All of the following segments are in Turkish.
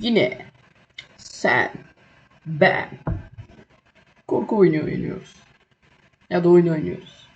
Yine sen, ben korku oyunu oynuyoruz. Ya da oyun oynuyoruz.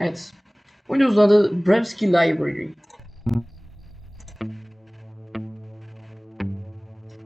Evet. Oyunumuzun adı Bremski Library.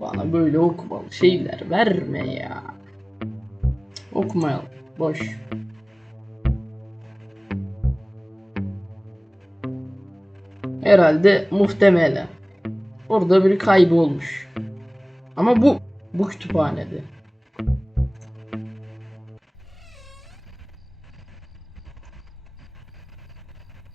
Bana böyle okumalı şeyler verme ya. Okumayalım. Boş. Herhalde muhtemelen. Orada biri kaybolmuş. Ama bu bu kütüphanede.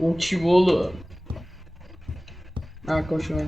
O kim oğlum? Ha koşma.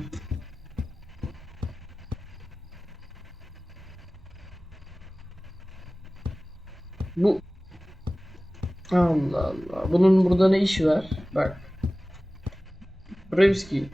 Bu Allah Allah. Bunun burada ne işi var? Bak. Brevski.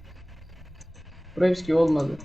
Brevski olmadı.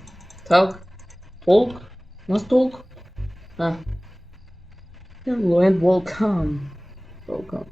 Talk. Talk. Nasıl talk? Ha. Hello and welcome. Welcome.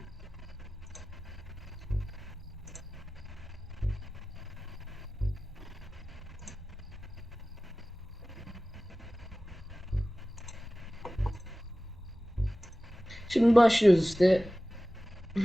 Şimdi başlıyoruz işte.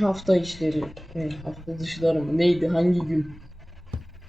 Hafta işleri. e, hafta dışları mı? Neydi? Hangi gün?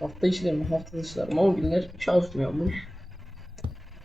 Hafta işleri mi? Hafta dışları mı? O günler çalışmıyormuş.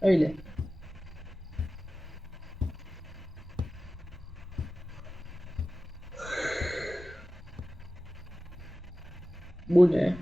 Öyle. Bu ne?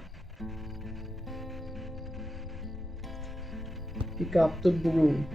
Pick up the broom.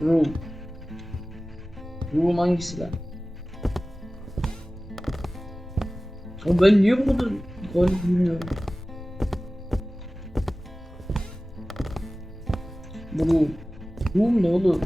Broom. Broom hangisi lan? Ama ben niye bu kadar garip bilmiyorum. Broom. Broom ne oğlum?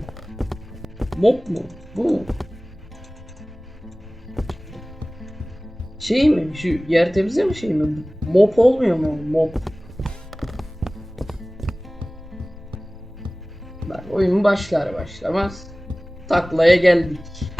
Mop mu? Bu mu? Şey mi? Şu yer temizleme şey mi? Mop olmuyor mu? Mop. Bak oyun başlar başlamaz taklaya geldik.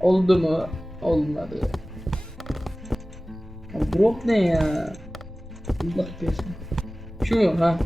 Oldu mu? Olmadı. Ya drop ne ya? Allah belasını. Şu mu? Ha.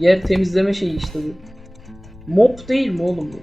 Yer temizleme şeyi işte bu. Mop değil mi oğlum bu?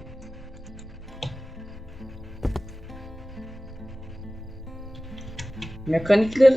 Mekanikler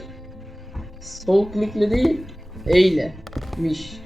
sol klikle değil E ilemiş.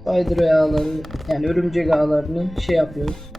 Spider ağları yani örümcek ağlarını şey yapıyoruz.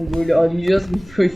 O böyle arayacağız mı böyle?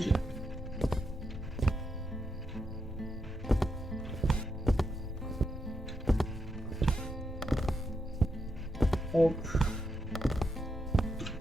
Hop.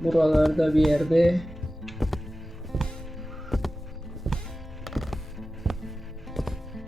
Buralarda bir yerde.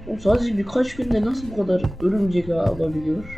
O sadece birkaç günde nasıl bu kadar örümcek alabiliyor?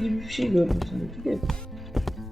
Gibi bir şey gördüm sanki de.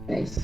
Neyse.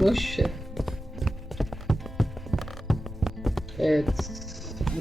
Boş ver. Evet.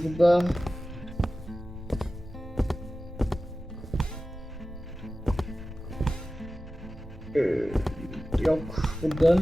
Burada yok burada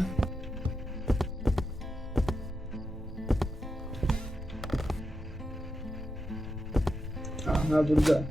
Aha burada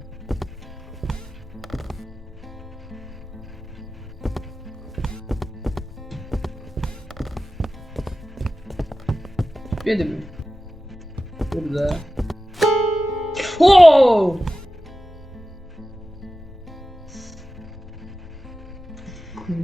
Benim mi? Burada. Oh!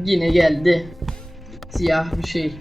Yine geldi. Siyah bir şey.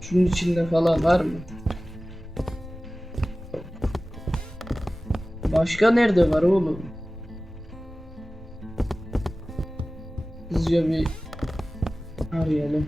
Şunun içinde falan var mı? Başka nerede var oğlum? Hızlıca bir Arayalım.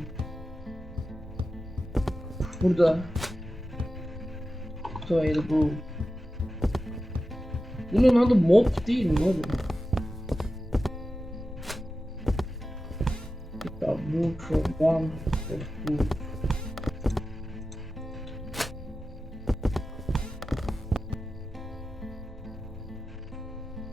Burada. Tuvalet bu. Bunun adı mob değil mi oğlum? Of bu.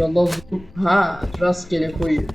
Yallah. Ha rastgele koyuyor.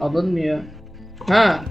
Alınmıyor. Ha.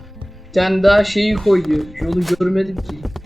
Tane daha şeyi koyuyor. Yolu görmedim ki.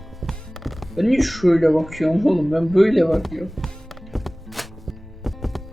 Ben niye şöyle bakıyorum oğlum? Ben böyle bakıyorum.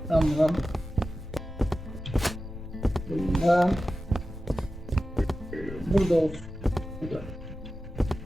Tamam. Bunda. Burada olsun. Burada.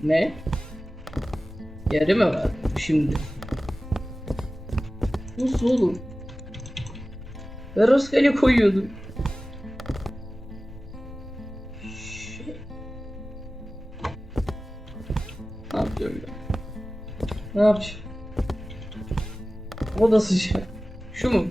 Ne? Yeri mi var? Şimdi. Nasıl oğlum? Ben rastgele koyuyordum. Ne yapacağım? O da sıcak. Şu mu?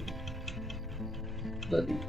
Bu da değil.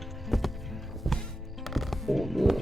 Oldu.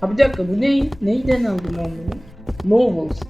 Ha bir dakika bu ne? Neyden aldım ben bunu? Novels.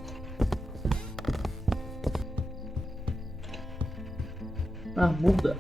Ha burada.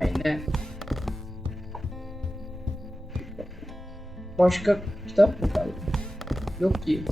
Aynen. Başka kitap mı kaldı? Yok ki.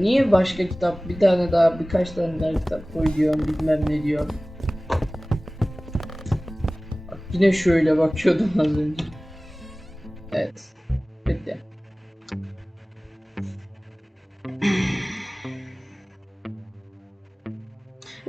Niye başka kitap bir tane daha birkaç tane daha kitap koy diyorum bilmem ne diyorum. Bak yine şöyle bakıyordum az önce. Evet. Bitti.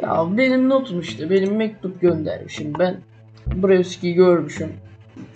Ya benim notum işte. Benim mektup göndermişim. Ben Brevski'yi görmüşüm.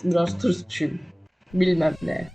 Biraz tırsmışım. Bilmem ne.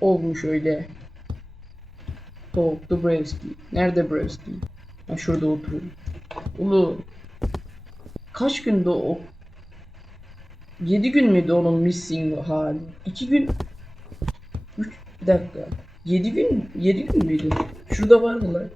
Olmuş öyle. Talk Brevski. Nerede Brevski? Ha şurada oturuyor. Ulu. Kaç günde o? 7 gün müydü onun missing hali? 2 gün 3 bir dakika. 7 gün 7 gün müydü? Şurada var mı lan?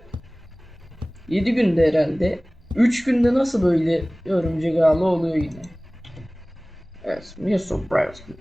7 günde herhalde. 3 günde nasıl böyle örümcek ağlı oluyor yine? Evet, Mr. Brevski.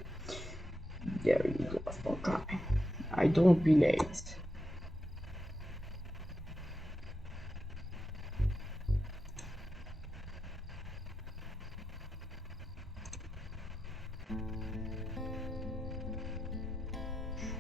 There you go for. I don't be late.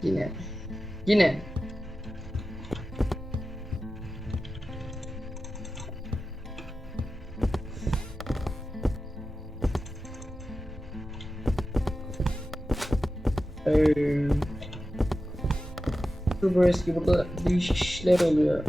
Yine. Yine. Ee, Super eski burada değişik işler oluyor.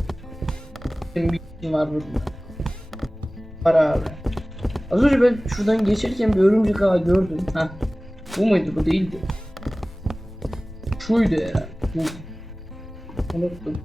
Benim bir işim var burada. Var abi. Az önce ben şuradan geçerken bir örümcek ağı gördüm. Ha. Bu muydu? Bu değildi. Şuydu herhalde. Bu. Unuttum.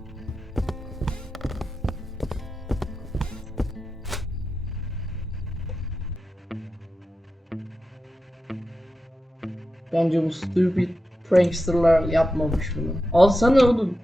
Bence bu stupid pranksterlar yapmamış bunu. Alsana oğlum.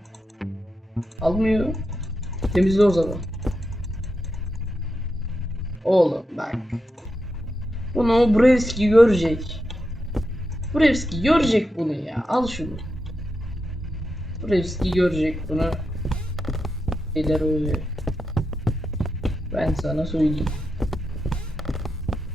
Almıyor. Temizle o zaman. Oğlum bak. Bunu o Brevski görecek. Brevski görecek bunu ya. Al şunu. Brevski görecek bunu. Şeyler oluyor. Ben sana söyleyeyim.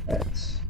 Evet.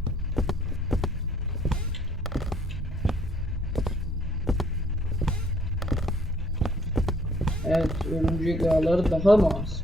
Evet, örümcek ağları daha mı az?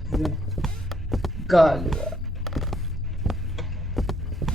Galiba.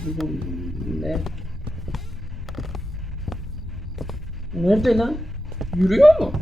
Bu ne? Nerede lan? Yürüyor mu?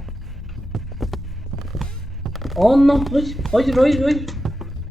Allah hayır hayır hayır hayır.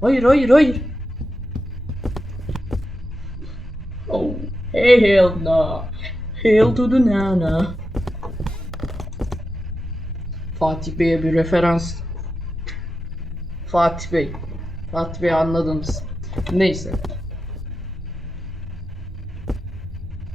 Hayır hayır hayır. Oh hell no. Hell to the nana. Fatih Bey'e bir referans. Fatih Bey. Fatih Bey anladınız. Neyse.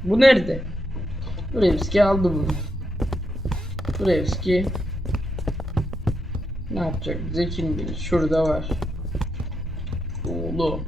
Bu nerede? Brevski aldı bunu. Brevski ne yapacak bize kim bilir. Şurada var. Oğlum.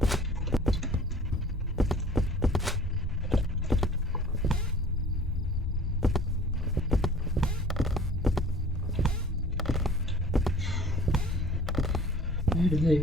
Nerede ya?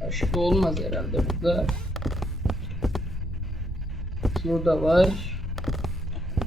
Başka olmaz herhalde burada. Şurada var.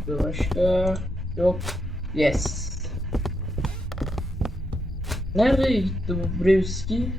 Burada başka yok. Yes. Nereye gitti bu Brewski?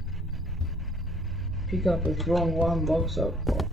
Pick up a wrong one box of box.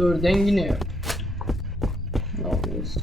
Oradan yine yok. Ne oluyoruz?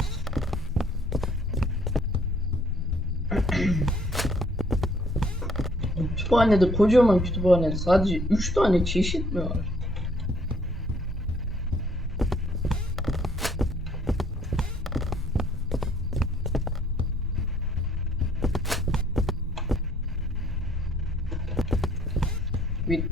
Kütüphanede kocaman kütüphanede sadece 3 tane çeşit mi var?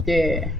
Bitti.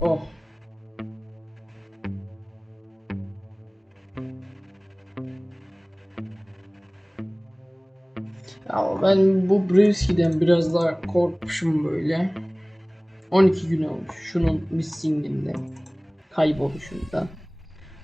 Oh. Ya ben bu Brewski'den biraz daha korkmuşum böyle. 12 gün olmuş şunun missing'inden. Kayboluşundan.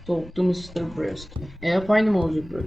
Talk to Mr. Brewski. E aynı mı olacak böyle?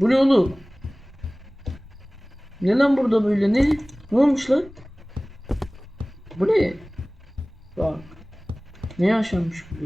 Bu ne oğlum? Ne lan burada böyle ne? Ne olmuş lan? Bu ne? Bak. Ne yaşanmış bu?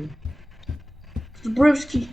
Zabrowski.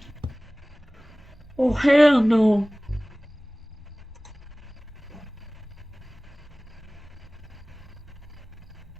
Oh hell no.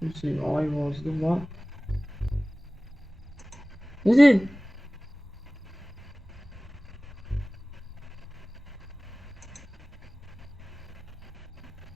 Let's see, I was the?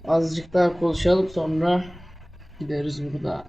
Azıcık daha konuşalım sonra gideriz burada.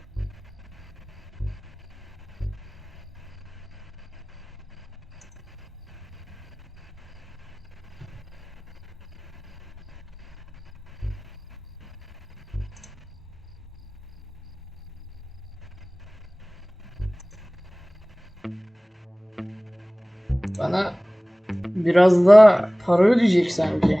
Biraz daha para ödeyecek sanki.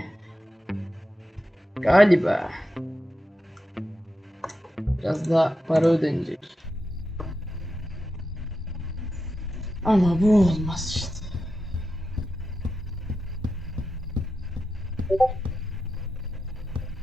Galiba. Biraz daha para ödenecek. Ama bu olmaz işte.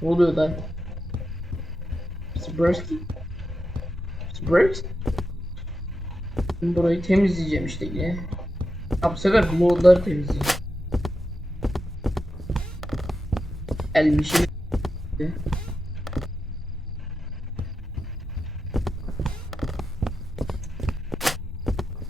Ne oluyor lan? Spursky? Spurs? Ben burayı temizleyeceğim işte yine. Ha bu sefer bloğları temizleyeceğim. Elmişim.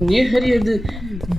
Niye her yerde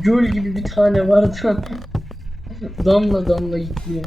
göl gibi bir tane var da damla damla gitmiyor.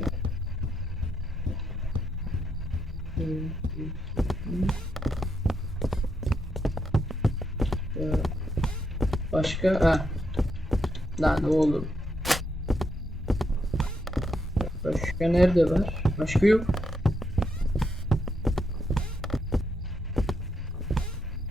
Başka? Ha. Lan oğlum. Başka nerede var? Başka yok.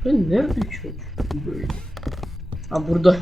Ben nerede çocuk böyle? Ha burada.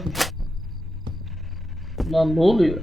Lan ne oluyor?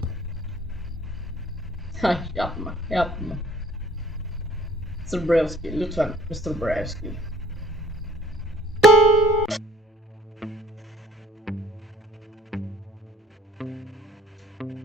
Ha yapma, yapma. Mr. Brewski, lütfen Mr. Brewski.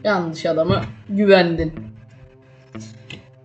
Yanlış adama güvendin.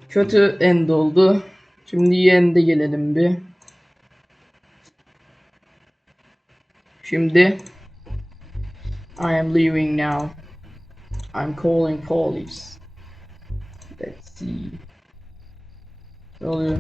Kötü end oldu. Şimdi iyi end'e gelelim bir. Şimdi I am leaving now. I'm calling police. Let's see. Ne oluyor?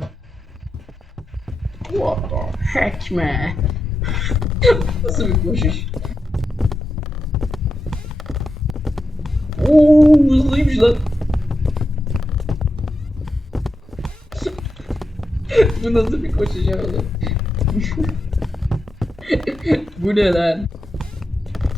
What the heck man? Nasıl bir koşuş? Oo hızlıymış lan. Bu nasıl bir koşacak oğlum? Bu ne lan?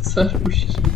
Sarhoş gibi.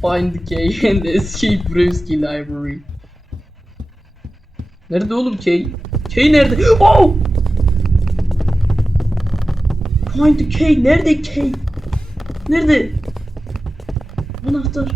Find the key and escape Brewski library. Nerede oğlum key? Key nerede? Oh! Find the key. Nerede key? Nerede? Anahtar.